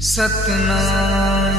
ਸਤਨਾਮ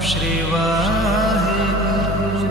ਸ਼੍ਰੀ ਵਾਹਿਗੁਰੂ।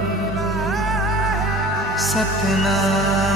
ਸਤਨਾਮ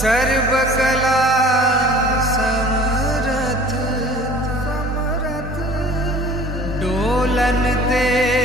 ਸਰਬ ਕਲਾ ਸਮਰਥ ਸਮਰਥ ਡੋਲਨ ਤੇਰਾ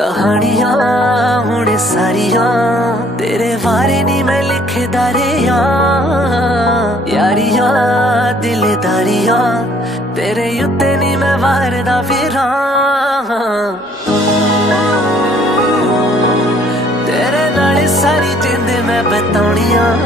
ਕਹਾਣੀਆਂ, ਹੁਣ ਸਾਰੀਆਂ। ਤੇਰੇ ਬਾਰੇ ਨਹੀਂ ਮੈਂ ਲਿਖਦਾ ਰਿਆਂ ਯਾਰੀਆਂ, ਦਿਲਦਾਰੀਆਂ, ਤੇਰੇ ਉੱਤੇ ਨਹੀਂ ਮੈਂ ਵਾਰਦਾ ਫਿਰਾਂ। ਤੇਰੇ ਨਾਲ ਸਾਰੀ ਜਿੰਦ ਮੈਂ ਬਤਾਉਣੀਆਂ।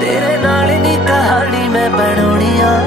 ਤੇਰੇ ਨਾਲ ਨੀ ਕਹਾਣੀ ਮੈਂ ਬਣਾਉਣੀਆਂ।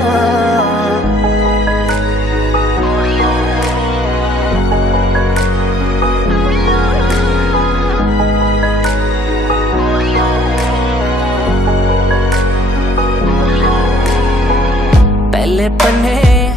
ਪਹਿਲੇ ਪੰਨੇ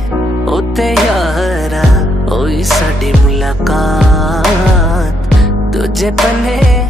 ਉੱਤੇ ਯਾਰਾ ਹੋਈ ਸਾਡੀ ਮੁਲਾਕਾਤ। ਦੂਜੇ ਪੰਨੇ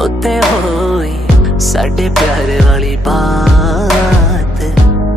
ਉੱਤੇ ਹੋਈ ਸਾਡੇ ਪਿਆਰ ਵਾਲੀ ਬਾਤ।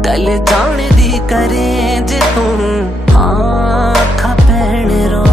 ਤਲ ਜਾਣ ਦੀ ਕਰੇ ਜੇ ਤੂੰ ਆਖਾ ਪੈਣ ਰੋ।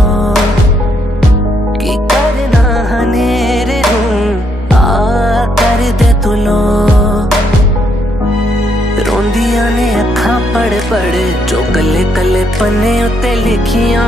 ਕੀ ਕਰਨਾ ਹਨੇਰੇ ਨੂੰ? ਆ ਕਰ ਦੇ ਤੂੰ ਲੋ। ਪੜੇ ਜੋ ਕੱਲੇ ਕੱਲੇ ਪੰਨੇ ਉੱਤੇ ਲਿਖੀਆਂ।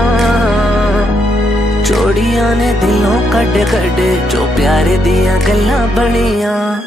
ਜੋੜੀਆਂ ਨੇ ਦਿਲੋਂ ਕੱਢ ਕੱਢ ਜੋ ਪਿਆਰੇ ਦੀਆਂ ਗੱਲਾਂ ਬਣੀਆਂ।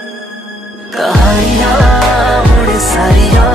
ਕਹਾਣੀਆਂ ਹੁਣ ਸਾਰੀਆਂ